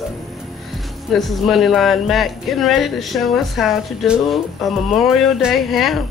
up? This is Moneyline Mack getting ready to show us how to do a Memorial Day ham.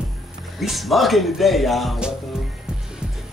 We smoking today, y'all. Welcome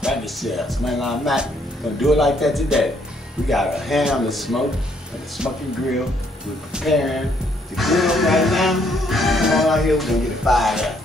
to the Chefs. Moneyline Mack gonna do it like that today. We got a ham to smoke and a smoking grill. We're preparing the grill right now. Come on out here, we're gonna get it fired up.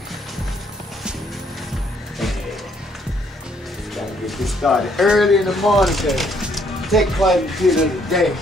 Gotta get this started early in the morning because take quite a bit of the day.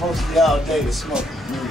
To be all day to smoke grill.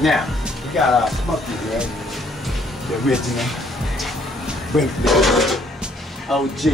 Now, we got our smoking grill, the original, Winkler, OG.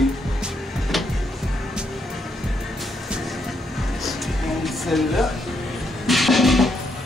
And we set it up.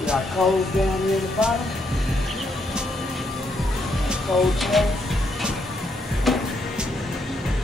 Put our coals down here in the bottom. Cold chest.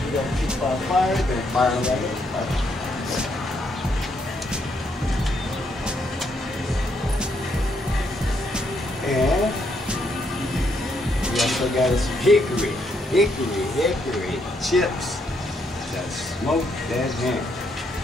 We gotta keep our fire, then fire right And we also got us hickory, hickory, hickory chips to smoke that ham.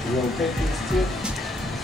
We're gonna take this tip,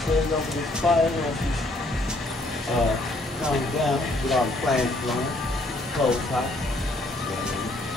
set it over the fire once it's uh, calm down, get all the flames flowing, close hot.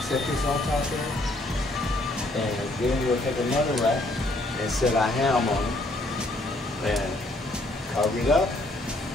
Set this on top there. And then we'll take another rack and set our ham on it. And cover it up.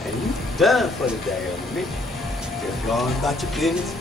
And you done for the day on me. Just go on about your business.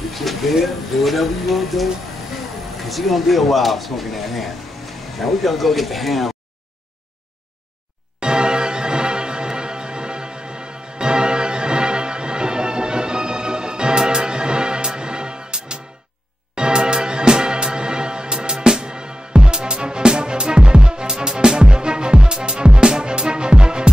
Get your beer, do whatever you want to do. Cause you're gonna be a while smoking that ham. Now we're gonna go get the ham.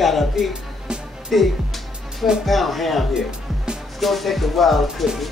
Got a big, big 12 pound ham here. It's gonna take a while to cook it.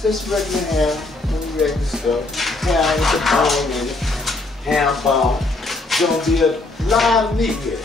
Just regular ham, regular stuff. Ham with the bone in it. Ham bone. It's gonna be a lot of meat here.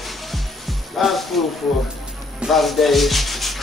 A lot of food for a lot of days,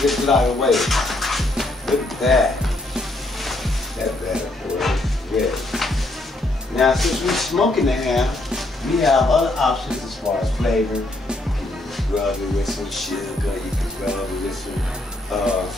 just a lot of weight. Look at that. That bad boy. Yeah. Now, since we're smoking the ham, we have other options far as flavor. You can rub it with some sugar. You can rub it with some uh,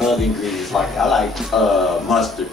other ingredients. Like I like uh, mustard.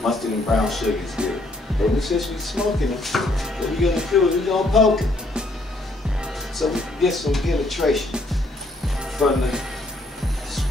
Mustard and brown sugar is good. But we since we smoking it, what we're gonna do is we're gonna poke it, so we can get some penetration from the,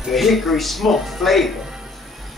the hickory smoke flavor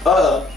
of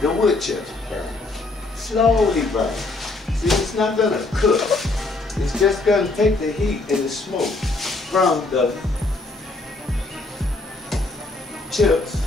the wood chips. Slowly burn. See, it's not gonna cook. It's just gonna take the heat and the smoke from the chips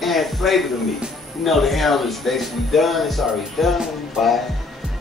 and flavor the meat. You know the ham is basically done, it's already done you it.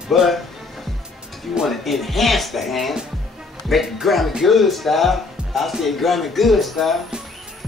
But if you want to enhance the ham, make it Grimmey Good style, I say Grimmey Good style,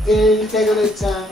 then you take a little time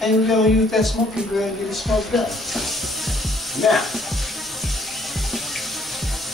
and you're gonna use that smoking grill and get it smoked up. Now,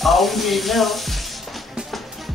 all we need now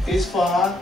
is for our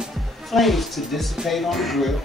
flames to dissipate on the grill.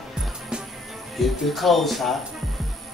Get the coals hot.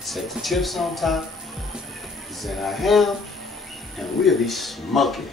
Set the chips on top. Set our ham. And we'll be smoking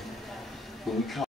when we come.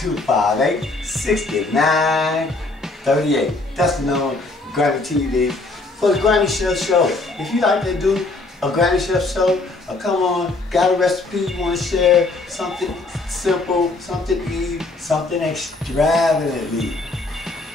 702-258-6938. That's the number Grimmey TV for the Grimmey Chef Show. If you like to do a Grimmey Chef Show, Oh, come on, got a recipe you want to share? Something simple, something easy, something extravagantly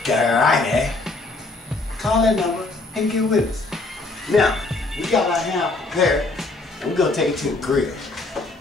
grimy. Call that number and get with us. Now, we got our ham prepared, and we're gonna take it to the grill.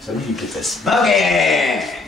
So you can get the smoking.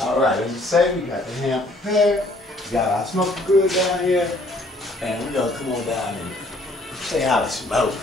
All right, as you say, we got the ham prepared. We got our smoking grill down here, and we're gonna come on down and say how to smoke.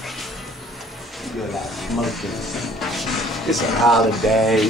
We got our smoking. It's a holiday,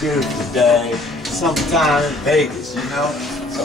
beautiful day, Sometime in Vegas, you know. So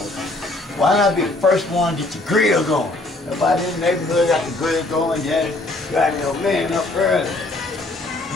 why not be the first one to get your grill going? Everybody in the neighborhood got the grill going, yeah. Got your man up early.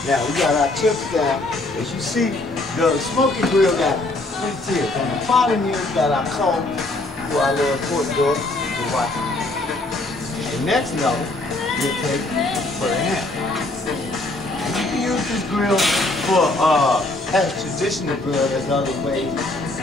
Now we got our chips down. As you see, the smoking grill got three tiers. The bottom here, we got our coal to our little pork door to watch. The next level, we'll take for the ham. You can use this grill for uh, as traditional grill. There's other ways,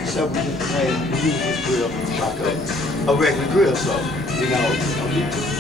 several different ways to use this grill like a, a regular grill. So, you know, be too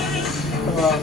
uh,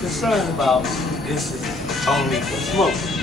concerned about this is only for smoking.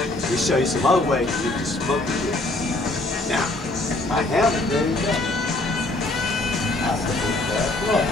We'll show you some other ways to use the smoking grill. Now, I have is ready to go. Floor.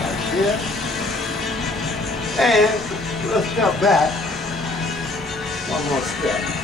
Like this. And we'll step back. One more step.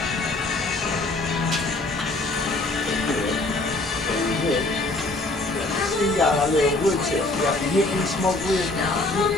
See, we got our little wood chip. We got the hickory smoke wood,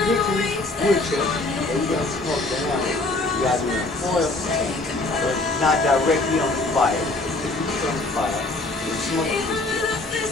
hickory wood chip. And we're gonna smoke the ham. We got it in foil, but not directly on the fire. If you put on the fire, you smoke chip.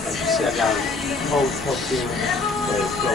Like you said, down cold tucked in, let it go.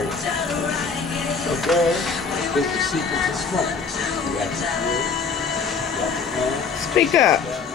So there is the secret to smoking. You got the wood, you got the ham, Speak up.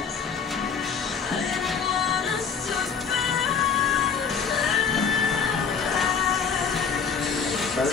Man,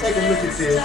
take a look at this. The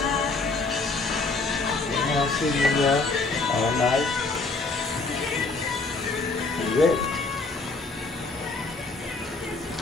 ham sitting there all night. And ready.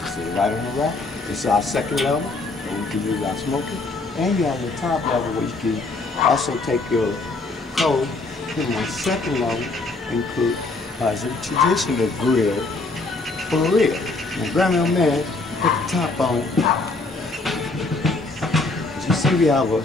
Sit right on the rack. This is our second level, where we can use our smoker. And you have the top level where you can also take your coal, put it on second level, and cook as a traditional grill for real. Grandma man, put the top on. You see, we have a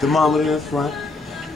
thermometer in front.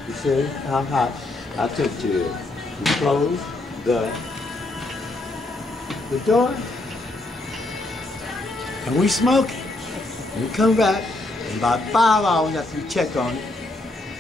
You see how hot our temperature is. We close the, the door, and we smoke it. And we come back in about five hours after we check on it,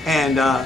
and uh,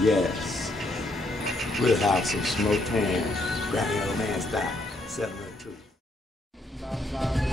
yes, we'll have some smoked ham, Granny Old Man style, 702.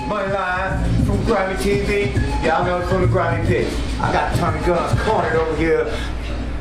Money line from Grimmey TV. Y'all know it's from the Grimmey Pit. I got Tommy Guns cornered over here,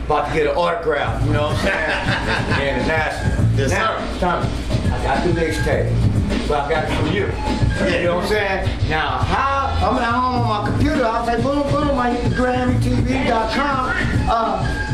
about to get an autograph, you know what I'm saying? International. Yes, now, sir. Tommy, I got the mixtape, but I got it from you. You know what I'm saying? Now, how, I'm at home on my computer, I'll say, boom, boom, I hit the GrimmeyTV.com. Uh,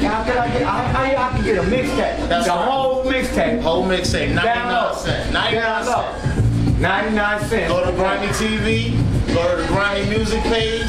can I get, how, how I can get a mixtape? That's the right. whole mixtape. Whole mixtape, 99 cents. 99 cents. 99 cents. Go to Grimmey TV, go to the Grimmey music page,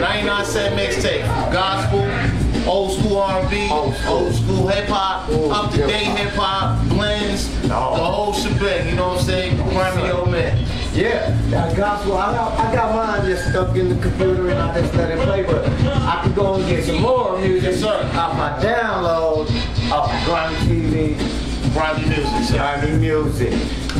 99 cent mixtape. Gospel, old school R&B, Old school. school hip hop, up to date hip-hop. hip hop, blends, the whole shebang. You know what I'm saying? Grimmey old man. Yeah, that gospel. I got, I got mine just stuck in the computer and I just let it play, but I can go and get some more music Yes, sir. off my download off of Grimmey TV, Grimmey music. So Grimmey Music.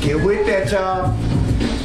Get with that, y'all.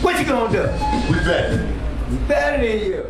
What you gonna do? we better. We better than you.